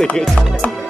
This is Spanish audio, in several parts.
That's.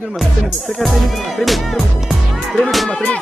திரும்ப திரும்ப திரும்ப திரும்ப திரும்ப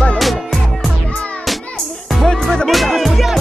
Vai, vai, vai. Muito, muito, muito, muito.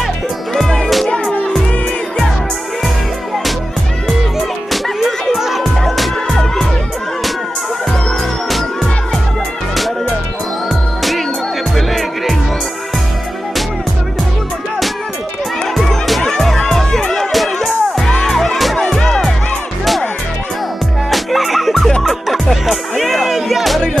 Claro, ya.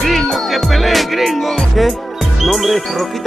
Gringo, que pelee, gringo. ¿Qué? Nombre es Roquita.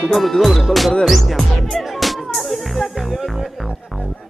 Tu nombre, tu nombre, ¿cuál perder? Cristian.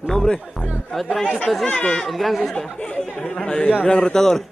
Nombre. El Franquito Cisco, el gran Cisco. Ya. Gran retador.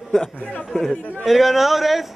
El ganador es.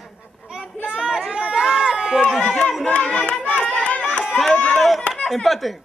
Empate.